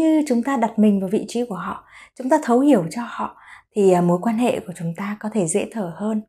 như chúng ta đặt mình vào vị trí của họ chúng ta thấu hiểu cho họ thì à, mối quan hệ của chúng ta có thể dễ thở hơn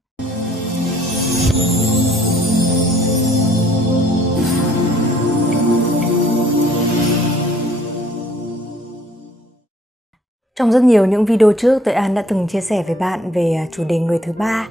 Trong rất nhiều những video trước, tôi An đã từng chia sẻ với bạn về à, chủ đề người thứ ba.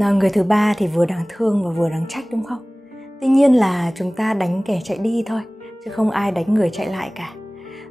Ờ, người thứ ba thì vừa đáng thương và vừa đáng trách đúng không? Tuy nhiên là chúng ta đánh kẻ chạy đi thôi, chứ không ai đánh người chạy lại cả.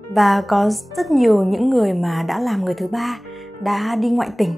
Và có rất nhiều những người mà đã làm người thứ ba, đã đi ngoại tình.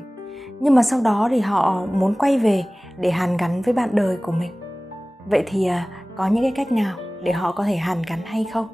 Nhưng mà sau đó thì họ muốn quay về để hàn gắn với bạn đời của mình. Vậy thì à, có những cái cách nào để họ có thể hàn gắn hay không?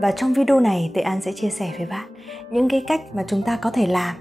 và trong video này Tệ An sẽ chia sẻ với bạn những cái cách mà chúng ta có thể làm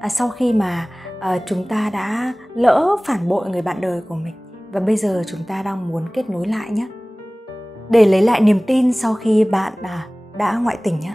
à, sau khi mà à, chúng ta đã lỡ phản bội người bạn đời của mình và bây giờ chúng ta đang muốn kết nối lại nhé để lấy lại niềm tin sau khi bạn à, đã ngoại tình nhé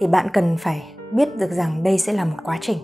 thì bạn cần phải biết được rằng đây sẽ là một quá trình.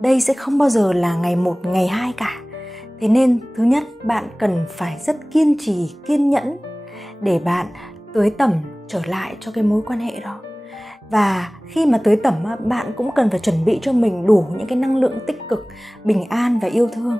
Đây sẽ không bao giờ là ngày một, ngày hai cả. Thế nên, thứ nhất, bạn cần phải rất kiên trì, kiên nhẫn để bạn tưới tẩm trở lại cho cái mối quan hệ đó. Và khi mà tưới tẩm bạn cũng cần phải chuẩn bị cho mình đủ những cái năng lượng tích cực, bình an và yêu thương.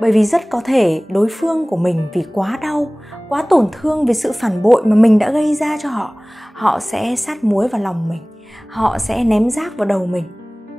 Bởi vì rất có thể đối phương của mình vì quá đau, quá tổn thương vì sự phản bội mà mình đã gây ra cho họ họ sẽ sát muối vào lòng mình họ sẽ ném rác vào đầu mình.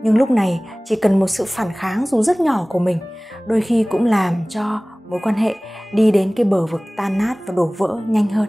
Nhưng lúc này, chỉ cần một sự phản kháng dù rất nhỏ của mình, đôi khi cũng làm cho mối quan hệ đi đến cái bờ vực tan nát và đổ vỡ nhanh hơn.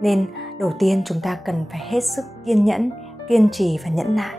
Nên, đầu tiên chúng ta cần phải hết sức kiên nhẫn, kiên trì và nhẫn nại.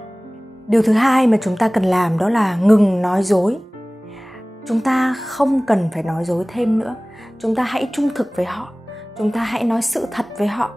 Điều thứ hai mà chúng ta cần làm đó là ngừng nói dối. Chúng ta không cần phải nói dối thêm nữa. Chúng ta hãy trung thực với họ. Chúng ta hãy nói sự thật với họ.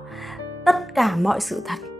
Tất cả mọi sự thật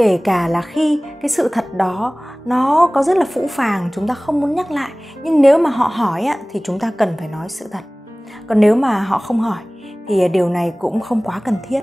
kể cả là khi cái sự thật đó nó có rất là phũ phàng chúng ta không muốn nhắc lại. Nhưng nếu mà họ hỏi á, thì chúng ta cần phải nói sự thật. Còn nếu mà họ không hỏi thì à, điều này cũng không quá cần thiết.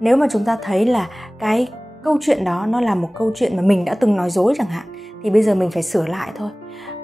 Nếu mà chúng ta thấy là cái câu chuyện đó nó là một câu chuyện mà mình đã từng nói dối chẳng hạn thì bây giờ mình phải sửa lại thôi.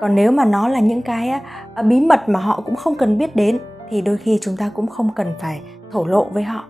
Còn nếu mà nó là những cái à, bí mật mà họ cũng không cần biết đến thì đôi khi chúng ta cũng không cần phải thổ lộ với họ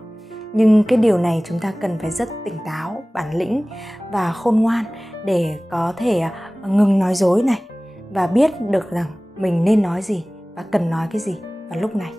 nhưng cái điều này chúng ta cần phải rất tỉnh táo, bản lĩnh và khôn ngoan để có thể à, ngừng nói dối này và biết được rằng mình nên nói gì và cần nói cái gì vào lúc này.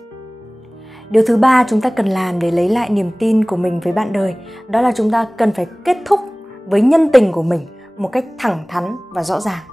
Điều thứ ba chúng ta cần làm để lấy lại niềm tin của mình với bạn đời, đó là chúng ta cần phải kết thúc với nhân tình của mình một cách thẳng thắn và rõ ràng.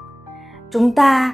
Chúng ta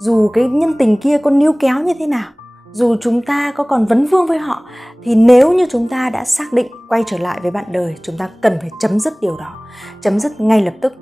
dù cái nhân tình kia có níu kéo như thế nào dù chúng ta có còn vấn vương với họ thì nếu như chúng ta đã xác định quay trở lại với bạn đời chúng ta cần phải chấm dứt điều đó chấm dứt ngay lập tức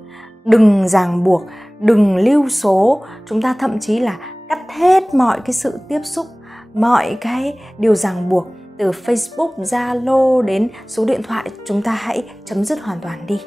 đừng ràng buộc đừng lưu số chúng ta thậm chí là cắt hết mọi cái sự tiếp xúc mọi cái điều ràng buộc từ Facebook, Zalo đến số điện thoại chúng ta hãy chấm dứt hoàn toàn đi.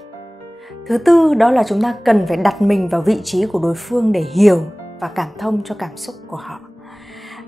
Thứ tư đó là chúng ta cần phải đặt mình vào vị trí của đối phương để hiểu và cảm thông cho cảm xúc của họ.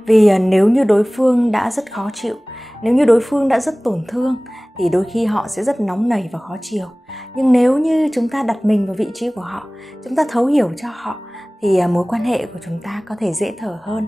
Vì ờ, nếu như đối phương đã rất khó chịu, nếu như đối phương đã rất tổn thương thì đôi khi họ sẽ rất nóng nảy và khó chiều. Nhưng nếu như chúng ta đặt mình vào vị trí của họ, chúng ta thấu hiểu cho họ thì ờ, mối quan hệ của chúng ta có thể dễ thở hơn.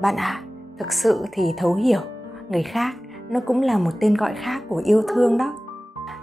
Bạn ạ, à, thực sự thì thấu hiểu người khác nó cũng là một tên gọi khác của yêu thương đó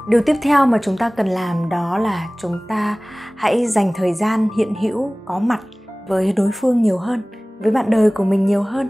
điều tiếp theo mà chúng ta cần làm đó là chúng ta hãy dành thời gian hiện hữu có mặt với đối phương nhiều hơn với bạn đời của mình nhiều hơn.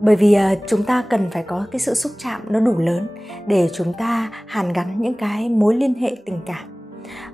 Bởi vì à, chúng ta cần phải có cái sự xúc chạm nó đủ lớn để chúng ta hàn gắn những cái mối liên hệ tình cảm.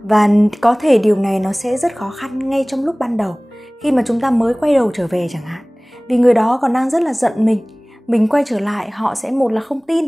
Và có thể điều này nó sẽ rất khó khăn ngay trong lúc ban đầu, khi mà chúng ta mới quay đầu trở về chẳng hạn. Vì người đó còn đang rất là giận mình mình quay trở lại họ sẽ một là không tin,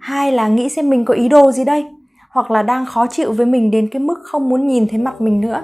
hai là nghĩ xem mình có ý đồ gì đây, hoặc là đang khó chịu với mình đến cái mức không muốn nhìn thấy mặt mình nữa.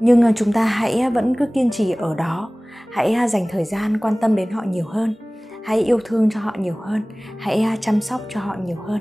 Nhưng à, chúng ta hãy à, vẫn cứ kiên trì ở đó hãy à, dành thời gian quan tâm đến họ nhiều hơn. Hãy yêu thương cho họ nhiều hơn. Hãy à, chăm sóc cho họ nhiều hơn.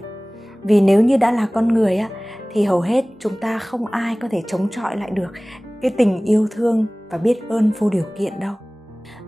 Vì nếu như đã là con người, á, thì hầu hết chúng ta không ai có thể chống chọi lại được cái tình yêu thương và biết ơn vô điều kiện đâu.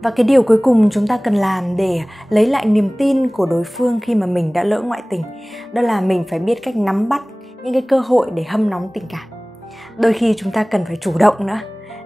Và cái điều cuối cùng chúng ta cần làm để lấy lại niềm tin của đối phương khi mà mình đã lỡ ngoại tình, đó là mình phải biết cách nắm bắt những cái cơ hội để hâm nóng tình cảm. Đôi khi chúng ta cần phải chủ động nữa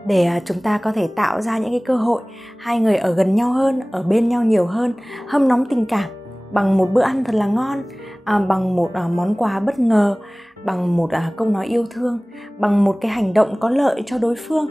để à, chúng ta có thể tạo ra những cái cơ hội hai người ở gần nhau hơn ở bên nhau nhiều hơn hâm nóng tình cảm bằng một bữa ăn thật là ngon à, bằng một à, món quà bất ngờ bằng một à, câu nói yêu thương bằng một cái hành động có lợi cho đối phương.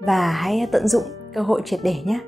Và hãy tận dụng cơ hội triệt để nhé.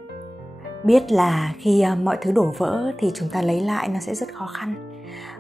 Biết là khi à, mọi thứ đổ vỡ thì chúng ta lấy lại nó sẽ rất khó khăn.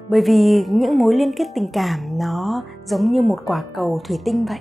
Bởi vì những mối liên kết tình cảm nó giống như một quả cầu thủy tinh vậy.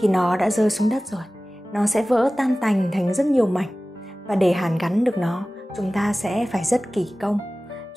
Khi nó đã rơi xuống đất rồi nó sẽ vỡ tan tành thành rất nhiều mảnh. Và để hàn gắn được nó, chúng ta sẽ phải rất kỳ công.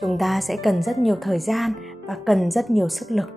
Chúng ta sẽ cần rất nhiều thời gian và cần rất nhiều sức lực.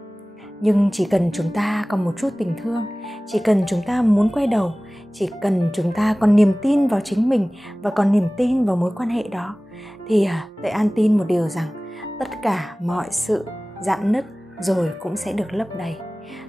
Nhưng chỉ cần chúng ta còn một chút tình thương, chỉ cần chúng ta muốn quay đầu, chỉ cần chúng ta còn niềm tin vào chính mình và còn niềm tin vào mối quan hệ đó, thì à, tệ an tin một điều rằng tất cả mọi sự dạn nứt rồi cũng sẽ được lấp đầy.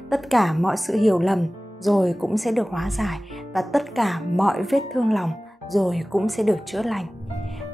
Tất cả mọi sự hiểu lầm rồi cũng sẽ được hóa giải và tất cả mọi vết thương lòng rồi cũng sẽ được chữa lành.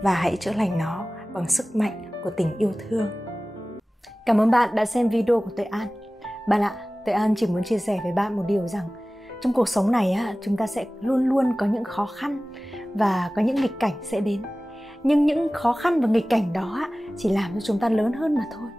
Và hãy chữa lành nó bằng sức mạnh của tình yêu thương. Cảm ơn bạn đã xem video của tuệ an. Bạn ạ, tuệ an chỉ muốn chia sẻ với bạn một điều rằng trong cuộc sống này chúng ta sẽ luôn luôn có những khó khăn và có những nghịch cảnh sẽ đến. Nhưng những khó khăn và nghịch cảnh đó chỉ làm cho chúng ta lớn hơn mà thôi.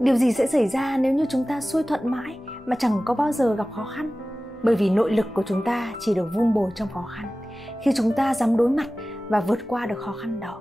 Điều gì sẽ xảy ra nếu như chúng ta xuôi thuận mãi mà chẳng có bao giờ gặp khó khăn? Bởi vì nội lực của chúng ta chỉ được vun bồi trong khó khăn. Khi chúng ta dám đối mặt và vượt qua được khó khăn đó,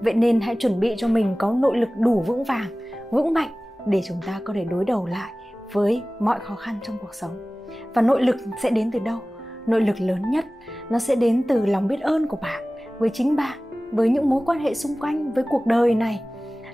vậy nên hãy chuẩn bị cho mình có nội lực đủ vững vàng, vững mạnh để chúng ta có thể đối đầu lại với mọi khó khăn trong cuộc sống. Và nội lực sẽ đến từ đâu? Nội lực lớn nhất, nó sẽ đến từ lòng biết ơn của bạn với chính bạn, với những mối quan hệ xung quanh, với cuộc đời này.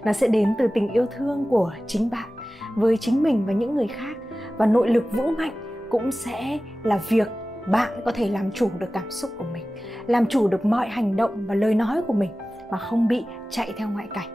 Nó sẽ đến từ tình yêu thương của chính bạn, với chính mình và những người khác. Và nội lực vững mạnh cũng sẽ là việc bạn có thể làm chủ được cảm xúc của mình làm chủ được mọi hành động và lời nói của mình mà không bị chạy theo ngoại cảnh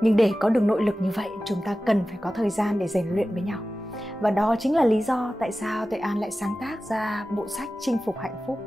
nhưng để có được nội lực như vậy chúng ta cần phải có thời gian để rèn luyện với nhau và đó chính là lý do tại sao Tuệ An lại sáng tác ra bộ sách Chinh phục hạnh phúc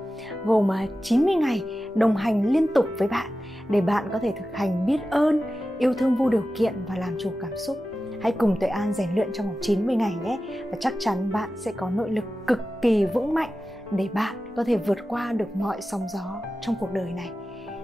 gồm à, 90 ngày đồng hành liên tục với bạn để bạn có thể thực hành biết ơn, yêu thương vô điều kiện và làm chủ cảm xúc. Hãy cùng Tuệ An rèn luyện trong vòng 90 ngày nhé và chắc chắn bạn sẽ có nội lực cực kỳ vững mạnh để bạn có thể vượt qua được mọi sóng gió trong cuộc đời này.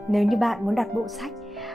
Nếu như bạn muốn đặt bộ sách,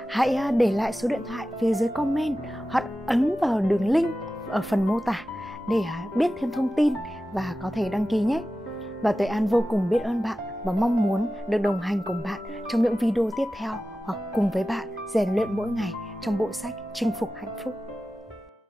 hãy à, để lại số điện thoại phía dưới comment hoặc ấn vào đường link ở phần mô tả để à, biết thêm thông tin và có thể đăng ký nhé. Và Tuệ An vô cùng biết ơn bạn và mong muốn được đồng hành cùng bạn trong những video tiếp theo hoặc cùng với bạn rèn luyện mỗi ngày trong bộ sách Chinh phục hạnh phúc.